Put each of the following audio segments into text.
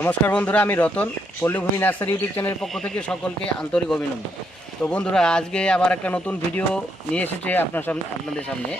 নমস্কার বন্ধুরা, আমি রতন, পল্লীভূমি নার্সারি ইউটিউব চ্যানেলের পক্ষ থেকে সকলকে আন্তরিক অভিনন্দন। তো বন্ধুরা, আজকে আবার একটা নতুন ভিডিও নিয়ে এসেছে আপনার সামনে, আপনাদের সামনে।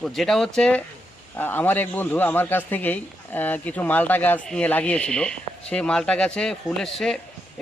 তো যেটা হচ্ছে আমার এক বন্ধু আমার কাছ থেকেই কিছু মালটা গাছ নিয়ে লাগিয়েছিল। সে মালটা গাছে ফুল এসছে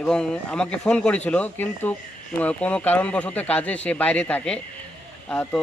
এবং আমাকে ফোন করেছিল, কিন্তু কোনো কারণবশত কাজে সে বাইরে থাকে। তো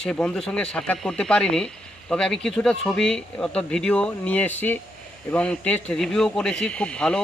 সেই বন্ধুর সঙ্গে সাক্ষাৎ করতে পারিনি। তবে আমি কিছুটা ছবি, অর্থাৎ ভিডিও নিয়ে এসেছি। এবং টেস্ট রিভিউ করেছি, খুব ভালো।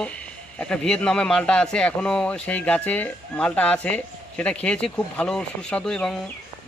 একটা ভিয়েতনামে মালটা আছে এখনও সেই গাছে মালটা আছে। সেটা খেয়েছি, খুব ভালো, সুস্বাদু এবং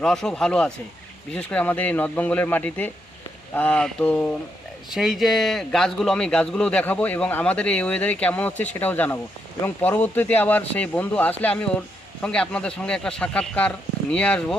রসও ভালো আছে, বিশেষ করে আমাদের এই নর্থ বেঙ্গলের মাটিতে। তো সেই যে গাছগুলো, আমি গাছগুলোও দেখাবো এবং আমাদের এই ওয়েদারে কেমন হচ্ছে সেটাও জানাব। এবং পরবর্তীতে আবার সেই বন্ধু আসলে আমি ওর সঙ্গে আপনাদের সঙ্গে একটা সাক্ষাৎকার নিয়ে আসব।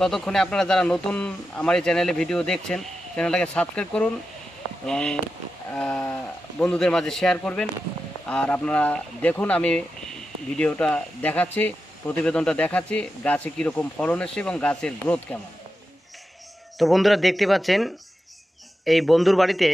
ততক্ষণে আপনারা যারা নতুন আমার এই চ্যানেলে ভিডিও দেখছেন চ্যানেলটাকে সাবস্ক্রাইব করুন। বন্ধুদের মাঝে শেয়ার করবেন। আর আপনারা দেখুন, আমি ভিডিওটা দেখাচ্ছি, প্রতিবেদনটা দেখাচ্ছি, গাছে কীরকম ফলন এসছে এবং গাছের গ্রোথ কেমন। তো বন্ধুরা, দেখতে পাচ্ছেন, এই বন্ধুর বাড়িতে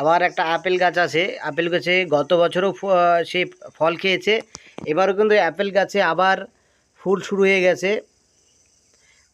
আবার একটা আপেল গাছ আছে। আপেল গাছে গত বছরও সে ফল খেয়েছে। এবারও কিন্তু আপেল গাছে আবার ফুল শুরু হয়ে গেছে।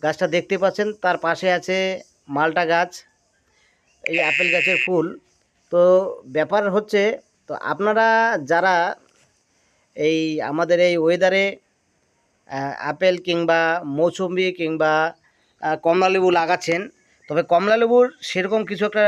গাছটা দেখতে পাচ্ছেন, তার পাশে আছে মালটা গাছ। এই আপেল গাছের ফুল। তো ব্যাপার হচ্ছে, তো আপনারা যারা এই আমাদের এই ওয়েদারে আপেল কিংবা মৌসুম্বি কিংবা কমলালেবু লাগাচ্ছেন, তবে কমলালেবুর সেরকম কিছু একটা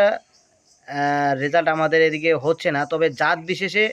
রেজাল্ট আমাদের এদিকে হচ্ছে না। তবে জাত বিশেষে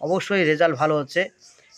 অবশ্যই রেজাল্ট ভালো হচ্ছে।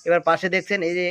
এবার পাশে দেখছেন এই যে,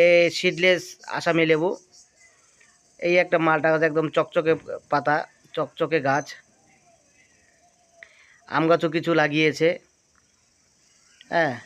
এ সিডলেস আসামি লেবু। এই একটা মালটা গাছ একদম চকচকে পাতা, চকচকে গাছ। আম গাছও কিছু লাগিয়েছে। হ্যাঁ।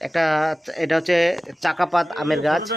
একটা এটা হচ্ছে চাকাপাত আমের গাছ।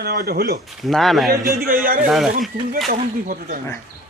না না।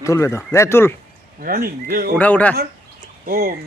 তুলবে তো। দে তুল। উঠা, উঠা।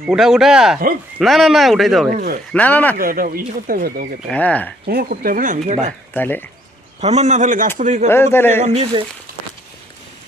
উঠা উঠা। না না না উঠাইতে হবে। না না না। ইয়ে। হ্যাঁ। করতে হবে না তাহলে। ফার্মার না তাহলে গাছ তো দেখি তাহলে-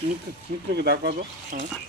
মিত্রকে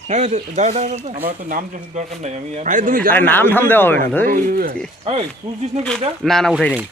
হ্যাঁ। দাও দাও দাও আমার তো নাম তো দরকার নাই আমি আরে তুমি আরে নাম ঠাম দেওয়া হবে না তো এই বুঝছিস না কি এটা? না না উঠাই নেই।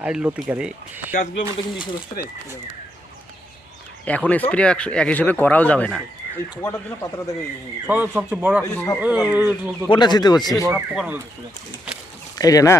আর লতিকারে গাছগুলোর মধ্যে কিন্তু ইসে রে। এখন স্প্রে এক হিসেবে করাও যাবে না। এই জন্য পাতাটা দেখে সব সবচেয়ে বড় কোনটা চিন্তা এইটা না?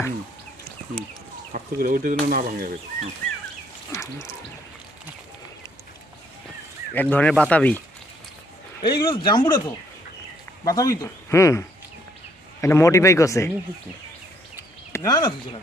হাত করে ওইটা যেন না ভাঙে যাবে এক ধরনের বাতাবি। এইগুলো জাম্বুরা তো। বাতাবি তো। হুম। এটা মোটিফাই করছে। না না তুই চলা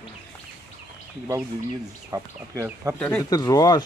বাবু দিয়ে সাপ আটকে এতে রস।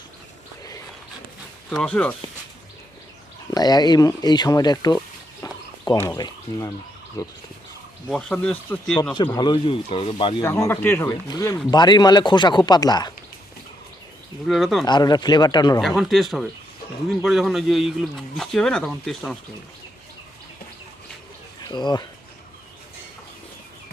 রসে রস। না এই এই সময়টা একটু কম হবে। না না বর্ষা দিনে তো সবচেয়ে ভালো ওই যে ওটা, বাড়ি এখনকার টেস্ট হবে বাড়ির মালে খোসা খুব পাতলা। আর ওটার ফ্লেভারটা অন্যরকম। এখন টেস্ট হবে। দুদিন পরে যখন ওই যে এইগুলো বৃষ্টি হবে না তখন টেস্ট নষ্ট হবে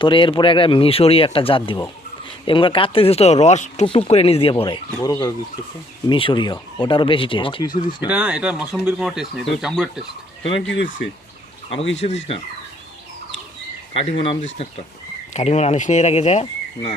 তোর এরপরে একটা মিশরি একটা জাত দিব। এমন কাটতেছিস তো রস টুকটুক করে নিচ দিয়ে পড়ে। বড় কাজ তো। মিশরীয় ওটারও বেশি টেস্ট আমাকে ইসে দিস না। এটা না এটা মৌসম্বির কোনো টেস্ট নেই এটা জাম্বুরের টেস্ট তোরা কি দিচ্ছি আমাকে ইসে দিস না? কাটিমো নাম দিস না একটা। কাটিমন আনিস নি এর আগে যা? না।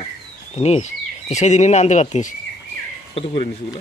নিস? তো সেই দিনই না আনতে পারতিস। কত করে নিস ওগুলো?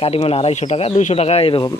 কাটিমন আড়াইশো টাকা দুইশো টাকা এরকম।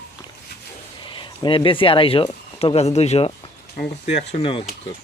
মানে বেশি আড়াইশো তোর কাছে দুইশো। আমার কাছ একশো নেওয়া উচিত তোর।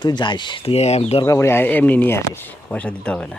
তুই যাইস তুই দরকার পড়ে এমনি নিয়ে আসিস পয়সা দিতে হবে না।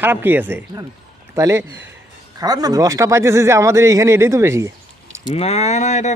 খারাপ কি আছে? তাহলে খারাপ না রসটা পাইতেছে যে আমাদের এইখানে এটাই তো বেশি। না না এটা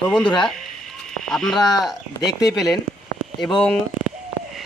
তো বন্ধুরা আপনারা দেখতেই পেলেন এবং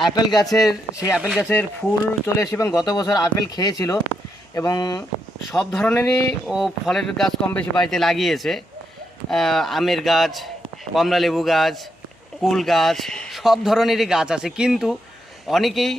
আপেল গাছের, সেই আপেল গাছের ফুল চলে এসে এবং গত বছর আপেল খেয়েছিল এবং সব ধরনেরই ও ফলের গাছ কম বেশি বাড়িতে লাগিয়েছে। আমের গাছ, কমলা লেবু গাছ, কুল গাছ, সব ধরনেরই গাছ আছে। কিন্তু অনেকেই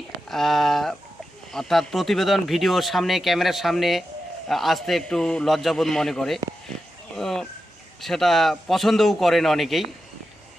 অর্থাৎ প্রতিবেদন ভিডিওর সামনে, ক্যামেরার সামনে আসতে একটু লজ্জাবোধ মনে করে। সেটা পছন্দও করেন অনেকেই।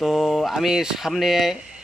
তো আমি সামনে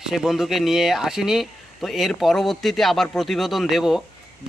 সেই বন্ধুকে নিয়ে আসিনি, তো এর পরবর্তীতে আবার প্রতিবেদন দেব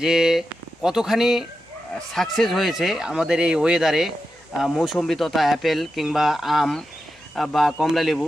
যে কতখানি সাকসেস হয়েছে আমাদের এই ওয়েদারে মৌসম্বি তথা অ্যাপেল কিংবা আম বা কমলা লেবু,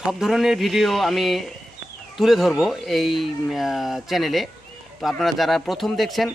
সব ধরনের ভিডিও আমি তুলে ধরবো এই চ্যানেলে তো আপনারা যারা প্রথম দেখছেন,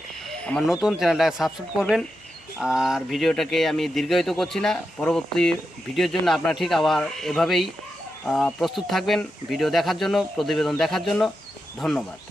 আমার নতুন চ্যানেলটা সাবস্ক্রাইব করবেন। আর ভিডিওটাকে আমি দীর্ঘায়িত করছি না, পরবর্তী ভিডিওর জন্য আপনারা ঠিক আবার এভাবেই প্রস্তুত থাকবেন ভিডিও দেখার জন্য প্রতিবেদন দেখার জন্য ধন্যবাদ।